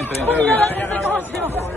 Entra, entra.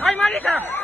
¡Ay, marica!